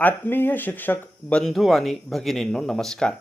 आत्मीय शिक्षक बंधू आणि भगिनींनो नमस्कार.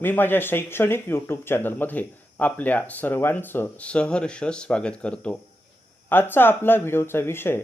मी माझ्या शैक्षणिक यूट्यूब चॅनलमध्ये आपल्या सर्वांचं सहर्ष स्वागत करतो. आजचा आपला व्हिडिओचा विषय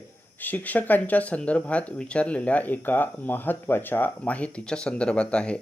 शिक्षकांच्या संदर्भात विचारलेल्या एका महत्त्वाच्या माहितीच्या संदर्भात आहे.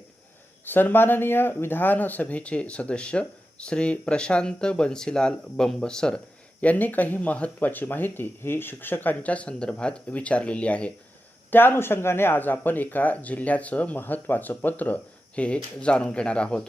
सन्माननीय विधानसभेचे सदस्य श्री प्रशांत बन्सीलाल बंब सर यांनी काही महत्त्वाची माहिती ही शिक्षकांच्या संदर्भात विचारलेली आहे. त्या अनुषंगाने आज आपण एका जिल्ह्याचं महत्त्वाचं पत्र हे जाणून घेणार आहोत.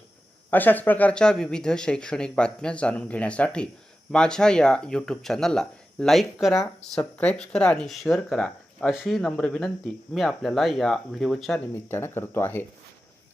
अशाच प्रकारच्या विविध शैक्षणिक बातम्या जाणून घेण्यासाठी माझ्या या यूट्यूब चॅनलला लाईक करा सबस्क्राईब करा आणि शेअर करा अशी नम्र विनंती मी आपल्याला या व्हिडिओच्या निमित्तानं करतो आहे.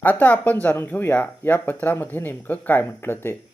आता आपण जाणून घेऊया या पत्रामध्ये नेमकं काय म्हटलं ते.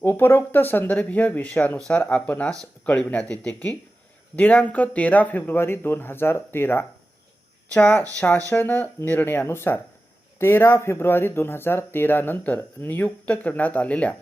उपरोक्त संदर्भीय विषयानुसार आपणास कळविण्यात येते की दिनांक तेरा फेब्रुवारी दोन हजार तेरा च्या शासन निर्णयानुसार तेरा फेब्रुवारी दोन हजार तेरा नंतर नियुक्त करण्यात आलेल्या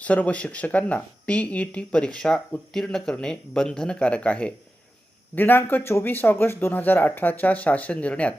सर्व शिक्षकांना टी ई टी परीक्षा उत्तीर्ण करणे बंधनकारक आहे. दिनांक चोवीस ऑगस्ट दोन हजार अठराच्या शासन निर्णयात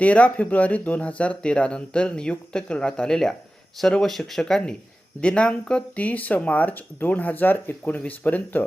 तेरा फेब्रुवारी दोन हजार तेरा नंतर नियुक्त करण्यात आलेल्या सर्व शिक्षकांनी दिनांक तीस मार्च दोन हजार एकोणवीसपर्यंत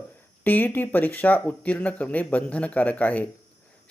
टी ई टी परीक्षा उत्तीर्ण करणे बंधनकारक आहे.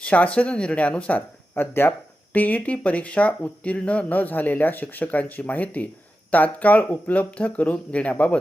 शासन निर्णयानुसार अद्याप टी ई टी परीक्षा उत्तीर्ण न झालेल्या शिक्षकांची माहिती तात्काळ उपलब्ध करून देण्याबाबत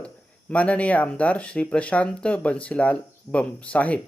माननीय आमदार श्री प्रशांत बन्सीलाल बम साहेब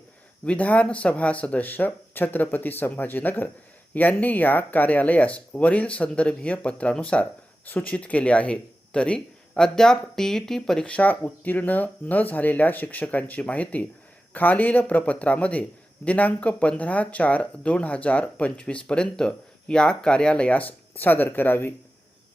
विधानसभा सदस्य छत्रपती संभाजीनगर यांनी या कार्यालयास वरील संदर्भीय पत्रानुसार सूचित केले आहे. तरी अद्याप टी ई टी परीक्षा उत्तीर्ण न झालेल्या शिक्षकांची माहिती खालील प्रपत्रामध्ये दिनांक पंधरा चार दोन हजार पंचवीसपर्यंत या कार्यालयास सादर करावी.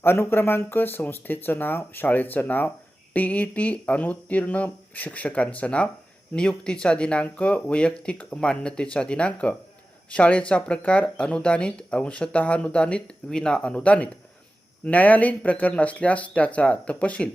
अनुक्रमांक संस्थेचं नाव शाळेचं नाव टी ई टी अनुत्तीर्ण शिक्षकांचं नाव नियुक्तीचा दिनांक वैयक्तिक मान्यतेचा दिनांक शाळेचा प्रकार अनुदानित अंशतः अनुदानित विना अनुदानित न्यायालयीन प्रकरण असल्यास त्याचा तपशील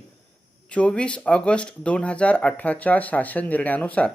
चोवीस ऑगस्ट दोन हजार अठराच्या शासन निर्णयानुसार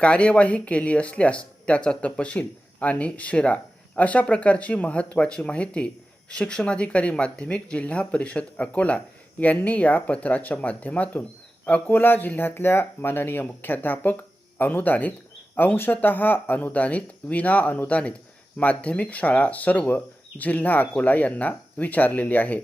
कार्यवाही केली असल्यास त्याचा तपशील आणि शिरा अशा प्रकारची महत्त्वाची माहिती शिक्षणाधिकारी माध्यमिक जिल्हा परिषद अकोला यांनी या पत्राच्या माध्यमातून अकोला जिल्ह्यातल्या माननीय मुख्याध्यापक अनुदानित अंशतः अनुदानित विना अनुदानित माध्यमिक शाळा सर्व जिल्हा अकोला यांना विचारलेली आहे.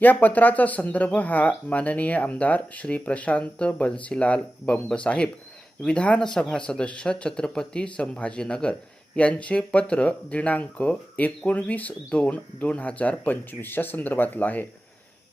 या पत्राचा संदर्भ हा माननीय आमदार श्री प्रशांत बन्सीलाल बंबसाहेब विधानसभा सदस्य छत्रपती संभाजीनगर यांचे पत्र दिनांक एकोणवीस दोन दोन हजार पंचवीसच्या संदर्भातलं आहे.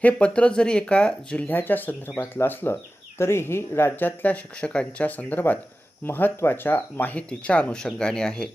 हे पत्र जरी एका जिल्ह्याच्या संदर्भातलं असलं तरीही राज्यातल्या शिक्षकांच्या संदर्भात महत्त्वाच्या माहितीच्या अनुषंगाने आहे.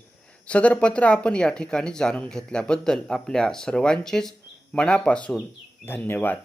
सदर पत्र आपण या ठिकाणी जाणून घेतल्याबद्दल आपल्या सर्वांचेच मनापासून धन्यवाद.